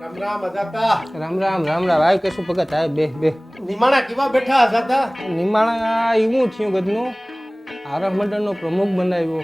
રામ રામ રામ રામ રામ રામ આય કશું બે બે નિમાણા બેઠા અજાતા નિમાણા એવું થયું ગદનું મંડળનો પ્રમુખ બનાવ્યો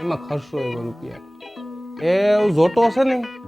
એમાં ખર્ચો એવો રૂપિયા એ જોટો છે ને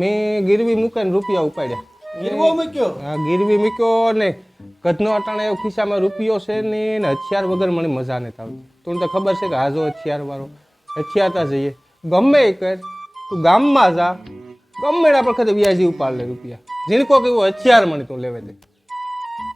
મેં ગીરવી મૂકીને રૂપિયા ઉપાડ્યા. ગીરવો મૂક્યો? હા ગીરવી મૂક્યો ને કદનો અટાણે ખિસ્સામાં રૂપિયો છે ને એને હથિયાર વગર મને મજા નથી આવતી. તું તો ખબર છે કે હાજો હથિયાર વાળો. હથિયારતા જઈએ. ગમે એ કર તું ગામમાં જા. ગમે એના પર ખતે વ્યાજી ઉપાડ લે રૂપિયા. જીણકો કેવું હથિયાર મને તું લેવે દે.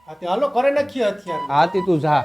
હા તે હાલો કરે નાખીએ અત્યારે હાથી તું જા.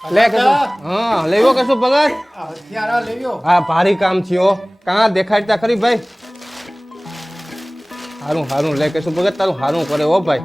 લે કશું હા લેવો કશું ભગત આ હથિયાર લેવ્યો હા ભારી કામ થયો કાં દેખાડતા ખરી ભાઈ? હારું હારું લે કશું ભગત તારું હારું કરે ઓ ભાઈ.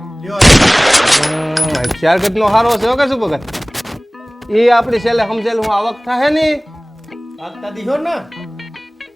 હથિયાર કેટલો હારો છે કશું ભગત એ આપણી છેલ્લે સમજેલું આવક થાય ને? આગતા દીધો ને.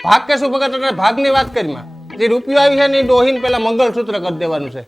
ભાગ કે શું ભગત એટલે ભાગની વાત કરી માં. જે રૂપિયો આવી છે ને ડોહીને પેલા મંગળસૂત્ર કરી દેવાનું છે.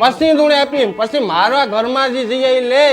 પછી ધૂણે આપી પછી મારા ઘરમાં જે જઈએ એ લે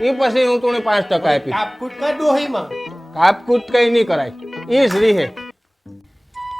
એ પછી હું તને પાંચ ટકા આપી કાપકૂટ કર ડોહીમાં. કાપકૂટ કઈ નહીં કરાય. એ જ રીહે.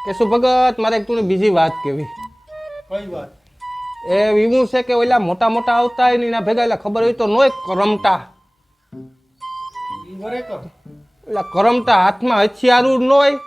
કે શું ભગત મારે એક તું બીજી વાત કેવી? કઈ વાત? એ એવું છે કે ઓલા મોટા મોટા આવતા હોય ને એના ભેગા એટલે ખબર હોય તો નોય કરમટા. ઈ ઓલા કરમતા હાથમાં હથિયારું ન હોય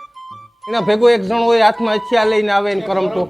એના ભેગો એક જણ હોય હાથમાં હથિયાર લઈને આવે ને કરમટો.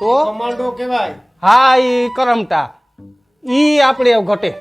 તો? કમાન્ડો કહેવાય. હા એ કરમતા ઈ આપણે ઘટે.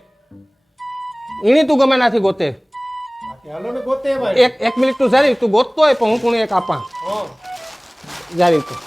એની તું ગમે નાથી ગોતે. એક એક મિનિટ તું જારી તું ગોતતો હોય પણ હું કોને એક આપા. જારી તું.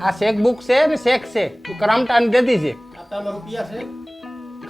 આ ચેક બુક છે ને ચેક છે. તું કરામટા ને દે દીજે. ખાતામાં રૂપિયા છે?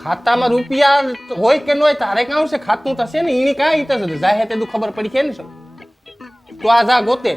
ખાતામાં રૂપિયા હોય કે ન હોય, તારે કાં છે ખાતું થશે ને એની કાંઈ થશે જાહે તે ખબર પડી છે ને શું તો આ જા ગોતે.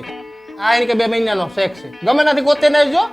આ એને કે બે મહિનાનો શેક છે. ગમે નથી ગોતે નહીં જો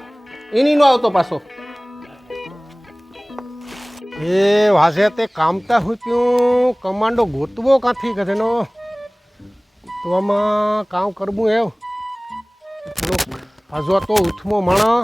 એની નો આવતો પાછો. એ વાજે તે કામતા હું કમાન્ડો ગોતવો કાંથી કદેનો તો આમાં કામ કરવું એવ? થોડોક હજવા તો ઉથમો માણા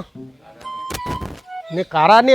ને કારા ને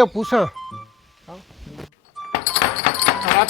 એ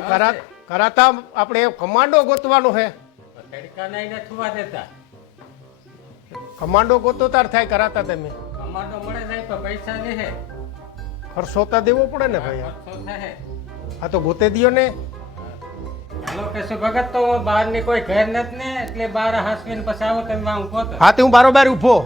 કરા કરાતા આપણે કમાન્ડો ગોતવાનો છે તડકા નહીં ને દેતા. કમાન્ડો ગોતો તાર થાય કરાતા તમે. કમાન્ડો મળે જાય તો પૈસા દે હે. ખર્ચો તો દેવો પડે ને ભાઈ. આ તો ગોતે દિયો ને. હાલો કશું ભગત તો બહારની કોઈ ઘેર નથી ને એટલે બહાર હાસવીને પછી આવો તમે ઊભો હા તે હું બારોબાર ઊભો.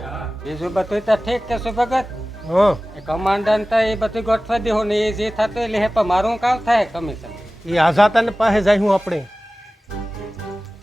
બીજું બધું તો ઠીક કશું ભગત? હા એ કમાન્ડન્ટ તો એ બધું ગોઠવા દેવો ને એ જે થતું એટલે હે પણ મારું કામ થાય કમિશન એ આઝાતાને પાસે જાય હું આપણે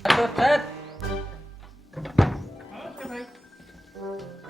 તો સર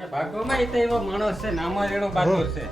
એ ભાગોમાં ઈ તો એવો માણસ છે નામાં એનો બાતો છે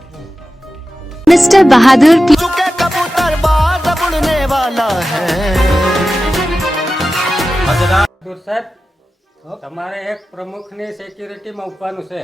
मिस्टर बहादुर की चुके कबूतर बाज उड़ने वाला है તો સાહેબ તમારે એક પ્રમુખની સિક્યુરિટીમાં ઉભવાનું છે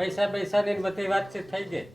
પૈસા પૈસા ની બધી વાતચીત થઈ ગઈ.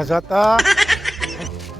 આઝાતા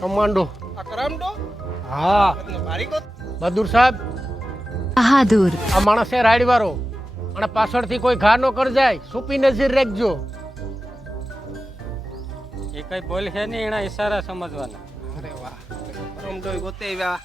કમાન્ડો અકરામડો હા. બહાદુર સાહેબ. બહાદુર. આ માણસે રાઈડ વાળો અને પાછળથી કોઈ ઘા ન કર જાય. સુપી નજીર રાખજો. એ કઈ બોલ છે ને એના ઈશારા સમજવાના. અરે વાહ. પરમડો ગોતે આવ્યા.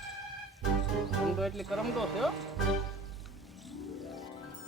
કરમટો એટલે કરમડો છે હો.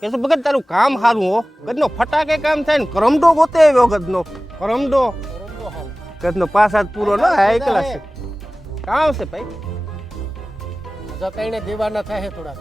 કે શું ભગત તારું કામ સારું હો. ગદનો ફટાકે કામ થાય ને કરમડો ગોતે આવ્યો ગદનો. કરમટો ગદનો પાસાદ પૂરો ન હાઈ એકલા છે. કામ છે ભાઈ. એને દેવાના થાય થોડા.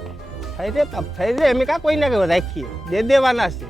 થઈ રે થઈ રે અમે કા કોઈને રાખીએ? દે દેવાના છે.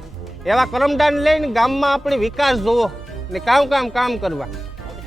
એવા કરમદાન લઈને ગામમાં આપણે વિકાસ જોવો ને કામ કામ કામ કરવા.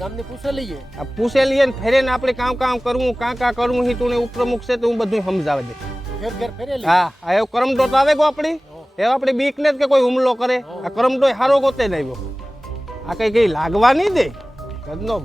ગામને પૂછે લઈએ. આ પૂછેલી ને ફેરે ને આપણે કામ કામ કરવું કાં કાં કરવું હી તું ઉપપ્રમુખ છે તો હું બધું સમજાવે દે ઘેર ઘેર ફેરેલી હા આ એવો કરમટો તો આવે ગો આપણી. એ આપણી બીક ને કે કોઈ હુમલો કરે. આ કરમટો હારો ગોતે નહીં આવ્યો. આ કઈ કઈ લાગવા નહીં દે. ઘરનો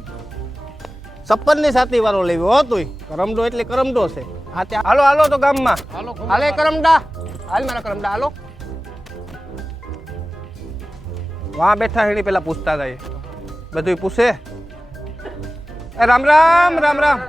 સપ્પનની સાતી વાળો લેવો હો તું કરમડો એટલે કરમડો છે. હા ત્યાં હાલો હાલો તો ગામમાં. હાલો કરમડા. હાલ મારા કરમડા હાલો. વાં બેઠા હેણી પેલા પૂછતા જાય. બધું પૂછે. રામ રામ રામ રામ.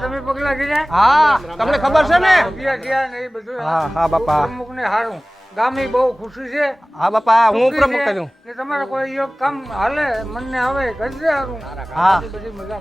તમે પગલા ગયા હા તમને ખબર છે ને? ગયા ને બધું હા હા બાપા. અમુક ને હારું. ગામની બહુ ખુશી છે. હા બાપા હું પ્રમુખ છે કર્યું કે તમારે કોઈ યોગ કામ હાલે મનને આવે કરજે હારું. હા.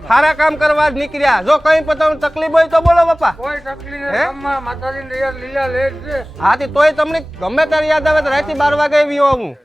સારા કામ કરવા જ નીકળ્યા. જો કઈ પણ તકલીફ હોય તો બોલો બાપા. કોઈ તકલીફ ગામમાં માતાજીની દયા લીલા લેટ છે. હા તે તોય તમને ગમે ત્યારે યાદ આવે તો રાતે 12 વાગે એવી હું.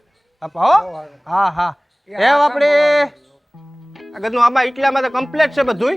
બાપા હો? હા હા. એ આપણે. આગળનું આમાં એટલામાં તો કમ્પ્લીટ છે બધું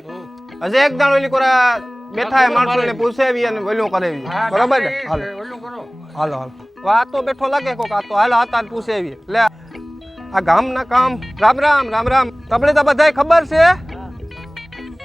હજે એક દાડો ઓલી કોરા બેઠા એ માણસોને પૂછેવી અને ઓલું કરેવી બરાબર હાલ ને હાલો. ઓલું કરો. હાલો હાલો. વાત આ તો બેઠો લાગે કોક આ તો હાલ હતા ને પૂછેવી લે. આ ગામના કામ. રામ રામ રામ રામ. તમને તો બધાય ખબર છે?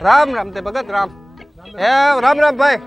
રામ રામ તે ભગત રામ. હે રામ રામ ભાઈ.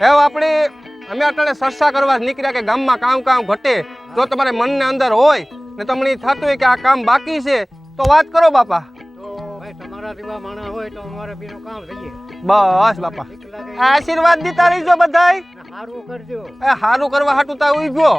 હે આપણે અમે અટાણે સરસા કરવા નીકળ્યા કે ગામમાં કામ કામ ઘટે. જો તમારે મનને અંદર હોય ને તમને થતું હોય કે આ કામ બાકી છે તો વાત કરો બાપા. તો જેવા માણસ હોય તો અમારે બીજું કામ થઈએ બસ બાપા. આશીર્વાદ દીતા રહીજો બધાય. સારું કરજો. એ સારું કરવા હાટું તા ઊભો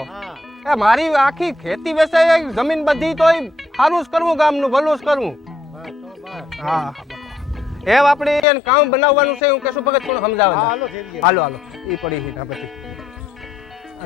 એ મારી આખી ખેતી વેચાય જમીન બધી તો સારું જ કરવું ગામનું ભલું જ કરવું. હા એ આપણે એને કામ બનાવવાનું છે હું કશું ભગત પણ સમજાવે હાલો હાલો એ પડી છે ના પછી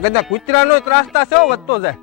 કદાચ કૂતરાનો ત્રાસતા છે વધતો જાય.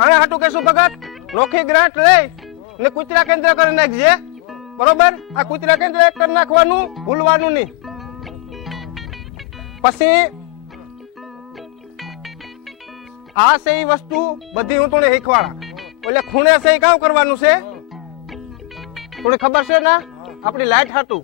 આને હાટું કેશું ભગત નોખી ગ્રાન્ટ લઈ ને કૂતરા કેન્દ્ર કરી નાખજે. બરોબર? આ કૂતરા કેન્દ્ર એક કરી નાખવાનું? ભૂલવાનું નહીં. પછી આ છે એ વસ્તુ બધી હું તને શીખવાડા. એટલે ખૂણે છે એ કામ કરવાનું છે? તને ખબર છે ને? આપણી લાઈટ હતું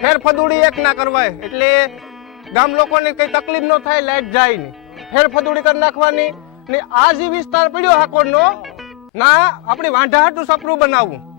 ફેર ફદુડી એક ના કરવાય. એટલે ગામ લોકોને કઈ તકલીફ ન થાય, લાઈટ જાય નહીં. ફેર ફદુડી કરી નાખવાની. ને આ જે વિસ્તાર પડ્યો હાકોડનો ના, આપણી વાંઢા હાટું સપરું બનાવવું.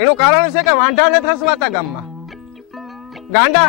એનું કારણ છે કે વાંઢાને થસવાતા ગામમાં. ગાંડા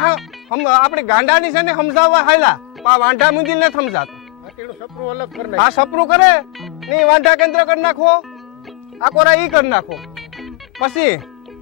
આપણે ગાંડાની છે ને સમજાવવા હાલા આ વાંઢા મુંદીલ ને સમજાતા. આ સપરું કરે ને વાંઢા કેન્દ્ર કરી નાખો આ કોરા ઈ કરી નાખો પછી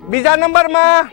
બીજા નંબરમાં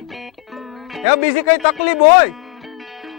એ બીજી કઈ તકલીફ હોય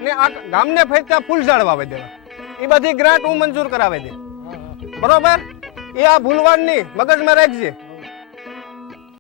ને આ ગામને ફરતા ફૂલ ઝાડ વાવી દેવા. એ બધી ગ્રાન્ટ હું મંજૂર કરાવી દે. બરોબર? એ આ ભૂલવાની મગજમાં રાખજે.